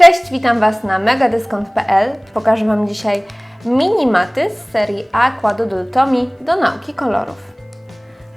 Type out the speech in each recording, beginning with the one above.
Cześć, witam Was na megadyskont.pl. Pokażę Wam dzisiaj mini maty z serii Aqua Doodle do nauki kolorów.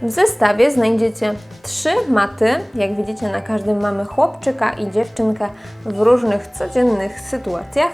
W zestawie znajdziecie trzy maty. Jak widzicie, na każdym mamy chłopczyka i dziewczynkę w różnych codziennych sytuacjach,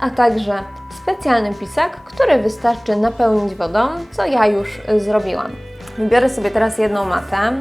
a także specjalny pisak, który wystarczy napełnić wodą, co ja już zrobiłam. Wybiorę sobie teraz jedną matę.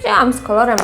Wzięłam z kolorem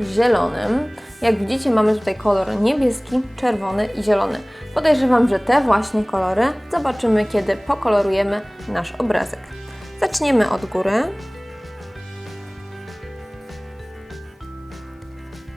zielonym. Jak widzicie, mamy tutaj kolor niebieski, czerwony i zielony. Podejrzewam, że te właśnie kolory zobaczymy, kiedy pokolorujemy nasz obrazek. Zaczniemy od góry.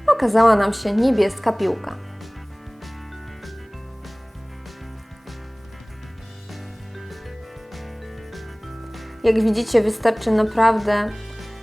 Pokazała nam się niebieska piłka. Jak widzicie, wystarczy naprawdę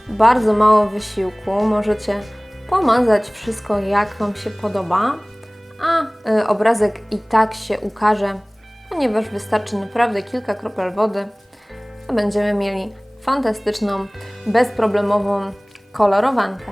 bardzo mało wysiłku. Możecie pomazać wszystko jak Wam się podoba, a y, obrazek i tak się ukaże, ponieważ wystarczy naprawdę kilka kropel wody, a będziemy mieli fantastyczną, bezproblemową kolorowankę.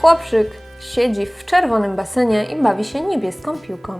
Chłopczyk siedzi w czerwonym basenie i bawi się niebieską piłką.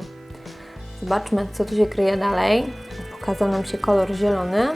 Zobaczmy, co tu się kryje dalej. Pokazał nam się kolor zielony.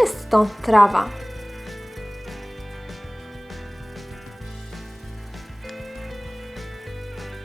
Jest to trawa.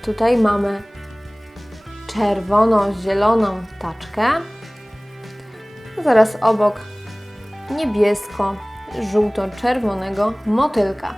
Tutaj mamy czerwono-zieloną taczkę. Zaraz obok niebiesko-żółto-czerwonego motylka.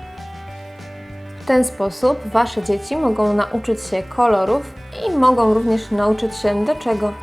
W ten sposób Wasze dzieci mogą nauczyć się kolorów i mogą również nauczyć się, do czego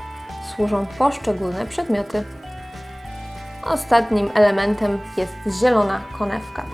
służą poszczególne przedmioty. Ostatnim elementem jest zielona konewka.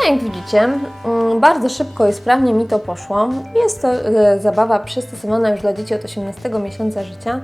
No jak widzicie, mm, bardzo szybko i sprawnie mi to poszło. Jest to e, zabawa przystosowana już dla dzieci od 18 miesiąca życia,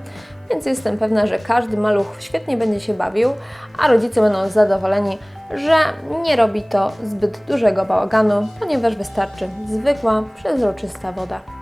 więc jestem pewna, że każdy maluch świetnie będzie się bawił, a rodzice będą zadowoleni, że nie robi to zbyt dużego bałaganu, ponieważ wystarczy zwykła, przezroczysta woda.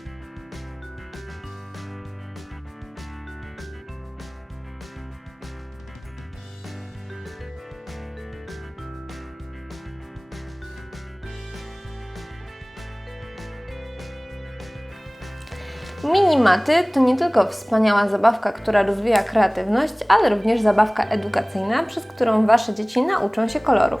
Minimaty to nie tylko wspaniała zabawka, która rozwija kreatywność, ale również zabawka edukacyjna, przez którą Wasze dzieci nauczą się kolorów.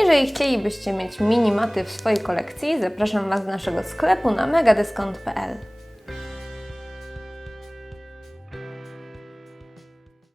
Jeżeli chcielibyście mieć minimaty w swojej kolekcji, zapraszam Was do naszego sklepu na megadyskont.pl.